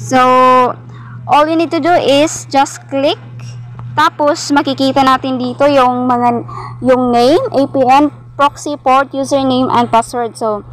So, all you need to do is just click. Tapos, makikita natin dito yung mga, yung name, APN, proxy port, username, and password. So,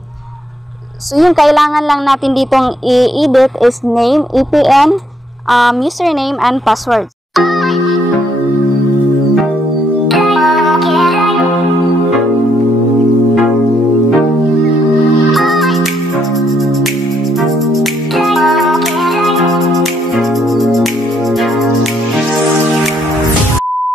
so yung kailangan lang natin ditong i-edit is name, APN, um, username, and password.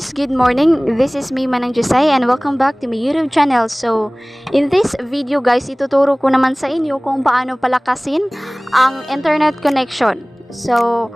Guys, good morning. This is me Manang Josay and welcome back to my YouTube channel. So, in this video guys, ituturo ko naman sa inyo kung paano palakasin ang internet connection. So,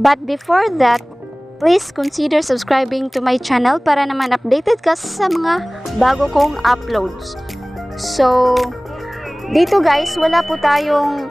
but before that, please consider subscribing to my channel para naman updated ka sa mga bago kong uploads. So, dito guys, wala po tayong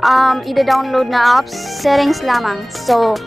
um, ida-download na apps, settings lamang. So,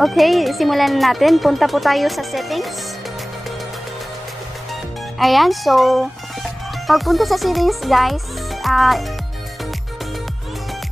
Okay, simulan na natin. Punta po tayo sa settings. Ayan, so, pagpunta sa settings guys, uh,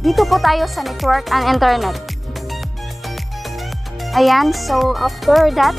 dito po tayo sa network and internet. Ayan, so after that,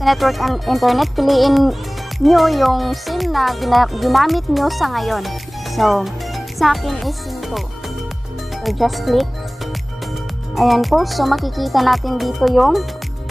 sa network and internet, piliin nyo yung SIM na ginamit nyo sa ngayon. So, sa akin is SIM to. So, just click Ayan po, so makikita natin dito yung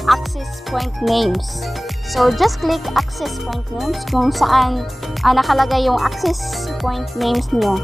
access point names. So, just click access point names kung saan uh, nakalagay yung access point names nyo.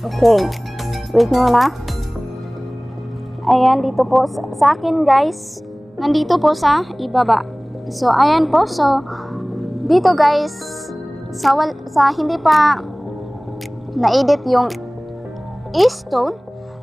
Okay. Wait nyo na. Ayan, dito po. Sa, sa akin, guys, nandito po sa ibaba. So, ayan po. So, dito, guys, sa, sa hindi pa na-edit yung e-stone,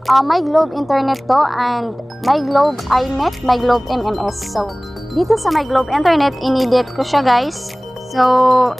uh, My Globe Internet to and My Globe iNet, My Globe MMS. So, dito sa My Globe Internet, inedit ko siya guys. So,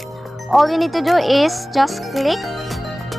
all you need to do is just click.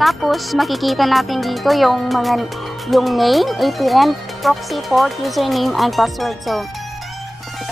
Tapos, makikita natin dito yung mga yung name, APN, proxy port, username, and password. So,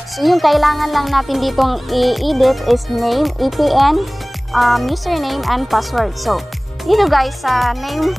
so yung kailangan lang natin ditong i-edit is name, APN, um, username, and password. So, dito guys, sa uh, name,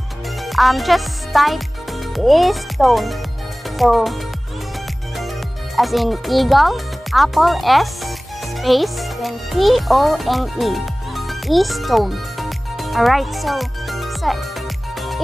um, just type is stone. So, as in eagle, apple, S, space, then T-O-N-E. E stone. Alright, so, sa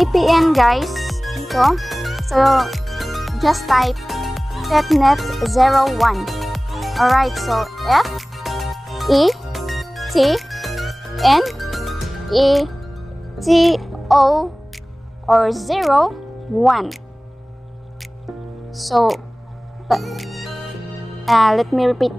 EPN guys, dito, so, just type setnet01. Alright, so, F, E, T, N, E, T, O, or 0, 1. So, uh, let me repeat.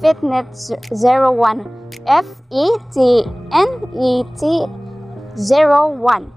Fitnet 01. F-E-T-N-E-T 01.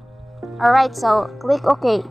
Alright, so click OK.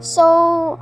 So,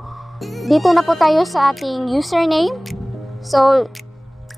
dito na po tayo sa ating username. So,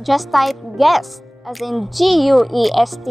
just type guest as in G-U-E-S-T.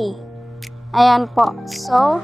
Ayan po. So,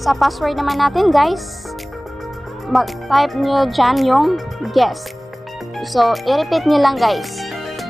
sa password naman natin guys, mag-type nyo dyan yung guest. So, i-repeat nyo lang guys.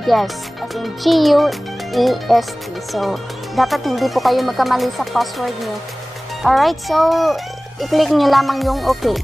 Guest. As in G-U-E-S-T. So, dapat hindi po kayo magkamali sa password nyo. Alright, so, i-click nyo lamang yung okay.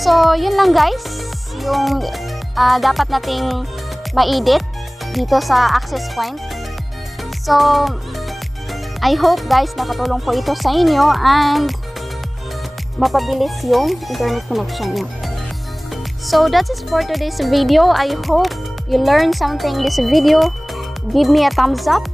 So, yun lang guys. Yung uh, dapat nating ma-edit dito sa access point. So, I hope guys nakatulong po ito sa inyo and mapabilis yung internet connection nyo. So that's it for today's video. I hope you learned something this video. Give me a thumbs up.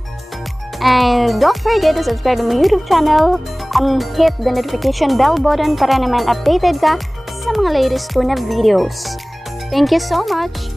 And don't forget to subscribe to my YouTube channel and hit the notification bell button para naman updated ka sa mga latest ko na videos. Thank you so much!